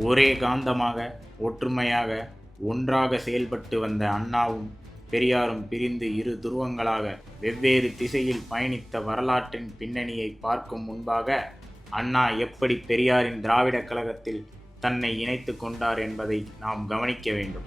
ஒரே காந்தமாக ஒற்றுமையாக ஒன்றாக செயல்பட்டு வந்த அண்ணாவும் பெரியாரும் பிரிந்து இரு துருவங்களாக வெவ்வேறு திசையில் பயணித்த வரலாற்றின் பின்னணியை பார்க்கும் முன்பாக அண்ணா எப்படி பெரியாரின் திராவிடக் கழகத்தில் தன்னை இணைத்து கொண்டார் என்பதை நாம் கவனிக்க வேண்டும்.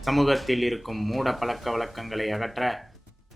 சமூகத்தில் இருக்கும் மூட பழக்க வழக்கங்களை அகற்ற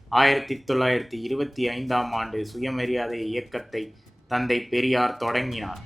ஆயிரத்தி தொள்ளாயிரத்தி இருபத்தி ஐந்தாம் ஆண்டு சுயமரியாதை இயக்கத்தை தந்தை பெரியார் தொடங்கினார்.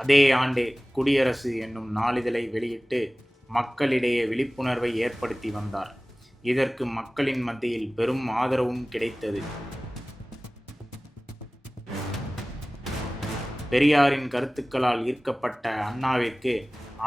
அதே ஆண்டு குடியரசு என்னும் நாளிதழை வெளியிட்டு மக்களிடையே விழிப்புணர்வை ஏற்படுத்தி வந்தார். இதற்கு மக்களின் மத்தியில் பெரும் ஆதரவும் கிடைத்தது. பெரியாரின் கருத்துக்களால் ஈர்க்கப்பட்ட அண்ணாவிற்கு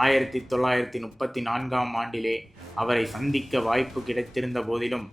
ஆயிரத்தி தொள்ளாயிரத்தி முப்பத்தி நான்காம் ஆண்டிலே அவரை சந்திக்க வாய்ப்பு கிடைத்திருந்த போதிலும்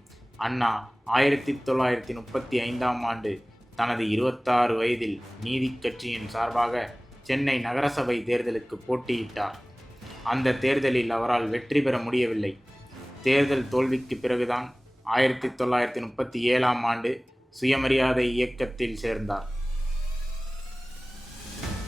அண்ணா ஆயிரத்தி தொள்ளாயிரத்தி முப்பத்தி ஐந்தாம் ஆண்டு தனது இருபத்தாறு வயதில் நீதி கட்சியின் சார்பாக சென்னை நகரசபை தேர்தலுக்கு போட்டியிட்டார். அந்த தேர்தலில் அவரால் வெற்றி பெற முடியவில்லை. தேர்தல் தோல்விக்கு பிறகுதான் ஆயிரத்தி தொள்ளாயிரத்தி முப்பத்தி ஏழாம் ஆண்டு சுயமரியாதை இயக்கத்தில் சேர்ந்தார்.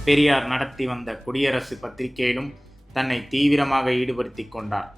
பெரியார் நடத்தி வந்த குடியரசு பத்திரிகையிலும் தன்னை தீவிரமாக ஈடுபடுத்தி கொண்டார்.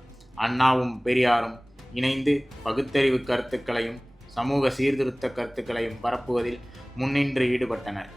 அண்ணாவும் பெரியாரும் இணைந்து பகுத்தறிவு கருத்துக்களையும் சமூக சீர்திருத்த கருத்துக்களையும் பரப்புவதில் முன்னின்று ஈடுபட்டனர்.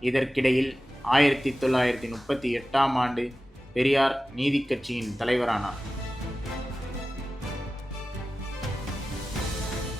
இதற்கிடையில் ஆயிரத்தி தொள்ளாயிரத்தி முப்பத்தி எட்டாம் ஆண்டு பெரியார் நீதி கட்சியின் தலைவரானார்.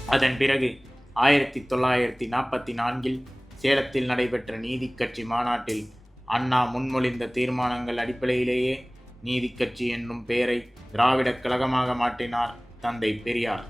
அதன் பிறகு ஆயிரத்தி தொள்ளாயிரத்தி நாற்பத்தி நான்கில் சேலத்தில் நடைபெற்ற நீதி கட்சி மாநாட்டில் அண்ணா முன்மொழிந்த தீர்மானங்கள் அடிப்படையிலேயே நீதி கட்சி என்னும் பெயரை திராவிடக் கழகமாக மாற்றினார் தந்தை பெரியார்.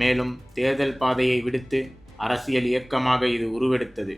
மேலும் தேர்தல் பாதையை விடுத்து அரசியல் இயக்கமாக இது உருவெடுத்தது.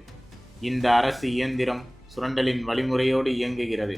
இந்த அரசு இயந்திரம் சுரண்டலின் வழிமுறையோடு இயங்குகிறது.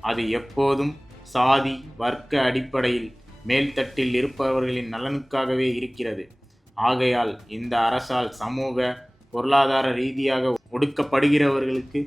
அது எப்போதும் சாதி வர்க்க அடிப்படையில் மேல்தட்டில் இருப்பவர்களின் நலனுக்காகவே இருக்கிறது. ஆகையால் இந்த அரசால் சமூக பொருளாதார ரீதியாக ஒடுக்கப்படுகிறவர்களுக்கு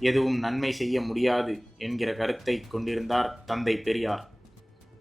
எதுவும் நன்மை செய்ய முடியாது என்கிற கருத்தை கொண்டிருந்தார் தந்தை பெரியார்.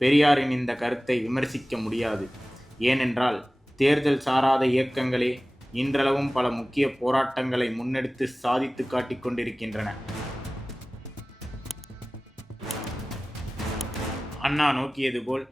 பெரியாரின் இந்த கருத்தை விமர்சிக்க முடியாது. ஏனென்றால் தேர்தல் சாராத இயக்கங்களே இன்றளவும் பல முக்கிய போராட்டங்களை முன்னெடுத்து சாதித்து காட்டிக் கொண்டிருக்கின்றன. அண்ணா நோக்கியது போல்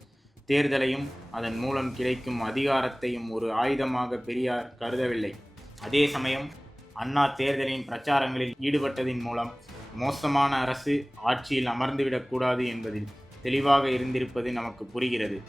தேர்தலையும் அதன் மூலம் கிடைக்கும் அதிகாரத்தையும் ஒரு ஆயுதமாக பெரியார் கருதவில்லை. அதே சமயம் அண்ணா தேர்தலின் பிரச்சாரங்களில் ஈடுபட்டதின் மூலம் மோசமான அரசு ஆட்சியில் அமர்ந்துவிடக்கூடாது என்பதில் தெளிவாக இருந்திருப்பது நமக்கு புரிகிறது.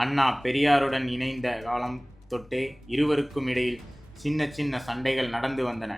அண்ணா பெரியாருடன் இணைந்த காலம் தொட்டே இருவருக்கும் இடையில் சின்ன சின்ன சண்டைகள் நடந்து வந்தன.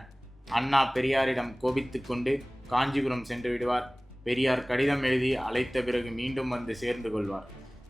அண்ணா பெரியாரிடம் கோபித்து கொண்டு காஞ்சிபுரம் சென்று விடுவார். பெரியார் கடிதம் எழுதி அழைத்த பிறகு மீண்டும் வந்து சேர்ந்து கொள்வார்.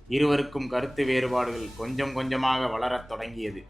இருவருக்கும் கருத்து வேறுபாடுகள் கொஞ்சம் கொஞ்சமாக வளரத் தொடங்கியது.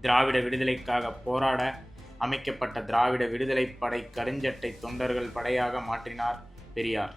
திராவிட விடுதலைக்காக போராட அமைக்கப்பட்ட திராவிட விடுதலை படை கருஞ்சட்டை தொண்டர்கள் படையாக மாற்றினார் பெரியார்.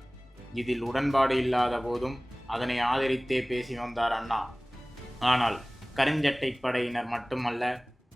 இதில் உடன்பாடு இல்லாத போதும் அதனை ஆதரித்தே பேசி வந்தார் அண்ணா. ஆனால் கருஞ்சட்டை படையினர் மட்டுமல்ல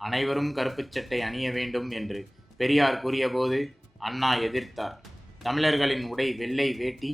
அனைவரும் கருப்புச் சட்டை அணிய வேண்டும் என்று பெரியார் கூறியபோது அண்ணா எதிர்த்தார். தமிழர்களின் உடை வெள்ளை வேட்டி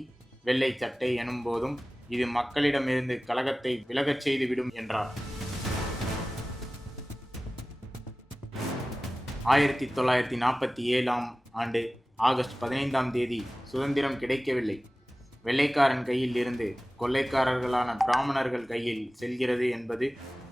வெள்ளை சட்டை எனும் போதும் இது மக்களிடமிருந்து கழகத்தை விலகச் செய்துவிடும் என்றார். ஆயிரத்தி தொள்ளாயிரத்தி நாற்பத்தி ஏழாம் ஆண்டு ஆகஸ்ட் பதினைந்தாம் தேதி சுதந்திரம் கிடைக்கவில்லை. வெள்ளைக்காரன் கையில் இருந்து கொள்ளைக்காரர்களான பிராமணர்கள் கையில் செல்கிறது என்பது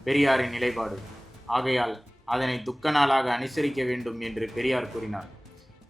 பெரியாரின் நிலைப்பாடு. ஆகையால் அதனை துக்க நாளாக அனுசரிக்க வேண்டும் என்று பெரியார் கூறினார்.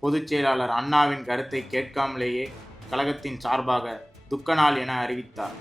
பொதுச் செயலாளர் அண்ணாவின் கருத்தை கேட்காமலேயே கழகத்தின் சார்பாக துக்க நாள் என அறிவித்தார்.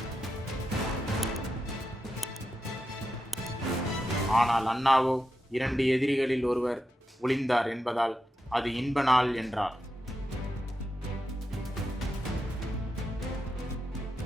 ஆனால் அண்ணாவோ இரண்டு எதிரிகளில் ஒருவர் ஒளிந்தார் என்பதால் அது இன்ப நாள் என்றார்.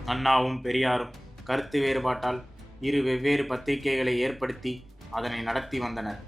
அண்ணாவும் பெரியாரும் கருத்து வேறுபாட்டால் இரு வெவ்வேறு பத்திரிகைகளை ஏற்படுத்தி அதனை நடத்தி வந்தனர்.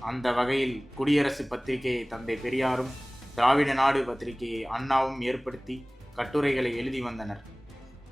அந்த வகையில் குடியரசு பத்திரிகையை தந்தை பெரியாரும் திராவிட நாடு பத்திரிகையை அண்ணாவும் ஏற்படுத்தி கட்டுரைகளை எழுதி வந்தனர்.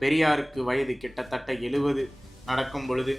பெரியாருக்கு வயது கிட்டத்தட்ட எழுபது நடக்கும் பொழுது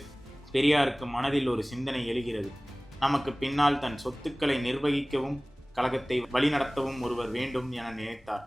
பெரியாருக்கு மனதில் ஒரு சிந்தனை எழுகிறது. நமக்கு பின்னால் தன் சொத்துக்களை நிர்வகிக்கவும் கழகத்தை வழிநடத்தவும் ஒருவர் வேண்டும் என நினைத்தார்.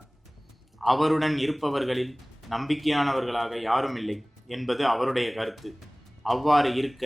அவருடன் இருப்பவர்களில் நம்பிக்கையானவர்களாக யாரும் இல்லை என்பது அவருடைய கருத்து. அவ்வாறு இருக்க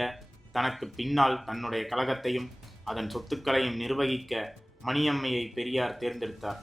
தனக்கு பின்னால் தன்னுடைய கழகத்தையும் அதன் சொத்துக்களையும் நிர்வகிக்க மணியம்மையை பெரியார் தேர்ந்தெடுத்தார்.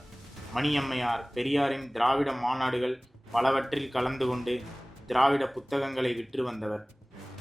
மணியம்மையார் பெரியாரின் திராவிட மாநாடுகள் பலவற்றில் கலந்து கொண்டு திராவிட புத்தகங்களை விற்று வந்தவர்.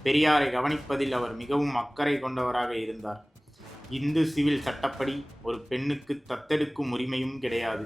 பெரியாரை கவனிப்பதில் அவர் மிகவும் அக்கறை கொண்டவராக இருந்தார். இந்து சிவில் சட்டப்படி ஒரு பெண்ணுக்கு தத்தெடுக்கும் உரிமையும் கிடையாது.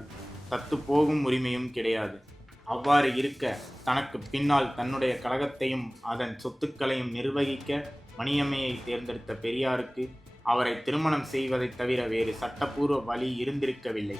தத்து போகும் உரிமையும் கிடையாது. அவ்வாறு இருக்க தனக்கு பின்னால் தன்னுடைய கழகத்தையும் அதன் சொத்துக்களையும் நிர்வகிக்க மணியம்மையை தேர்ந்தெடுத்த பெரியாருக்கு அவரை திருமணம் செய்வதைத் தவிர வேறு சட்டப்பூர்வ வழி இருந்திருக்கவில்லை.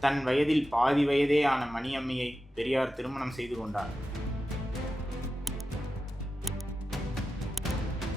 தன் வயதில் பாதி வயதே ஆன மணியம்மையை பெரியார் திருமணம் செய்து கொண்டார்.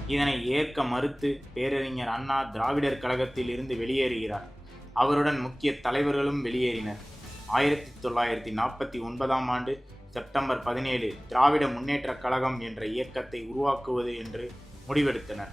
இதனை ஏற்க மறுத்து பேரறிஞர் அண்ணா திராவிடர் கழகத்தில் இருந்து வெளியேறுகிறார். அவருடன் முக்கிய தலைவர்களும் வெளியேறினர். ஆயிரத்தி தொள்ளாயிரத்தி நாற்பத்தி ஒன்பதாம் ஆண்டு செப்டம்பர் பதினேழு திராவிட முன்னேற்றக் கழகம் என்ற இயக்கத்தை உருவாக்குவது என்று முடிவெடுத்தனர்.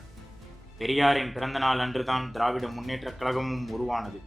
பெரியாரின் பிறந்தநாள் அன்றுதான் திராவிட முன்னேற்றக் கழகமும் உருவானது.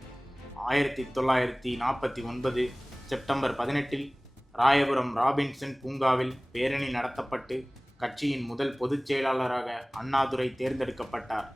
ஆயிரத்தி தொள்ளாயிரத்தி நாற்பத்தி ஒன்பது செப்டம்பர் பதினெட்டில் ராயபுரம் ராபின்சன் பூங்காவில் பேரணி நடத்தப்பட்டு கட்சியின் முதல் பொதுச் செயலாளராக அண்ணாதுரை தேர்ந்தெடுக்கப்பட்டார்.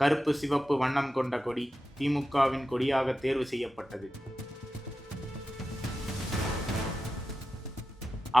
கருப்பு சிவப்பு வண்ணம் கொண்ட கொடி திமுகவின் கொடியாக தேர்வு செய்யப்பட்டது.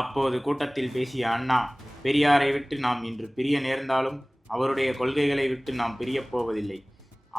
அப்போது கூட்டத்தில் பேசிய அண்ணா பெரியாரை விட்டு நாம் இன்று பிரிய நேர்ந்தாலும் அவருடைய கொள்கைகளை விட்டு நாம் பிரியப் போவதில்லை.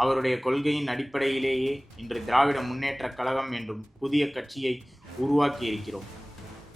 அவருடைய கொள்கையின் அடிப்படையிலேயே இன்று திராவிட முன்னேற்ற கழகம் என்றும் புதிய கட்சியை உருவாக்கி இருக்கிறோம்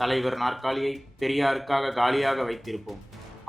தலைவர் நாற்காலியை பெரியாருக்காக காலியாக வைத்திருப்போம்.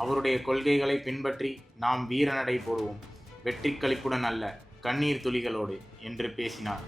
அவருடைய கொள்கைகளை பின்பற்றி நாம் வீரநடை போடுவோம். வெற்றிக்களிப்புடன் அல்ல கண்ணீர் துளிகளோடு என்று பேசினார்.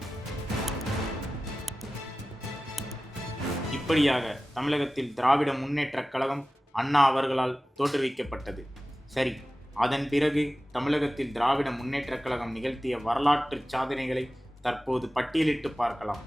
இப்படியாக தமிழகத்தில் திராவிட முன்னேற்றக் கழகம் அண்ணா அவர்களால் தோற்றுவிக்கப்பட்டது. சரி அதன் பிறகு தமிழகத்தில் திராவிட முன்னேற்றக் கழகம் நிகழ்த்திய வரலாற்று சாதனைகளை தற்போது பட்டியலிட்டு பார்க்கலாம்.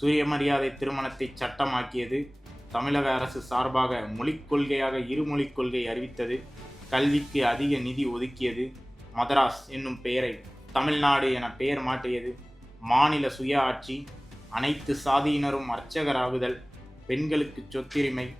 சூரியமரியாதை திருமணத்தை சட்டமாக்கியது தமிழக அரசு சார்பாக மொழிக் கொள்கையாக இருமொழிக் கொள்கை அறிவித்தது கல்விக்கு அதிக நிதி ஒதுக்கியது மதராஸ் என்னும் பெயரை தமிழ்நாடு என பெயர் மாற்றியது. மாநில சுய ஆட்சி அனைத்து சாதியினரும் அர்ச்சகராகுதல் பெண்களுக்கு சொத்துரிமை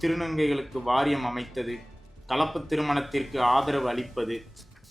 திருநங்கைகளுக்கு வாரியம் அமைத்தது கலப்பு திருமணத்திற்கு ஆதரவு அளிப்பது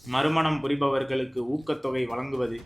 மறுமணம் புரிபவர்களுக்கு ஊக்கத்தொகை வழங்குவது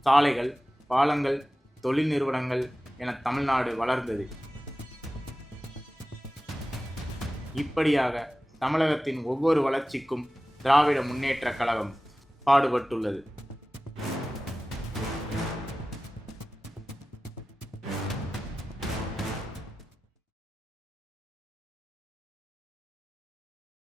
சாலைகள் பாலங்கள் தொழில் நிறுவனங்கள் என தமிழ்நாடு வளர்ந்தது. இப்படியாக தமிழகத்தின் ஒவ்வொரு வளர்ச்சிக்கும் திராவிட முன்னேற்றக் கழகம் பாடுபட்டுள்ளது.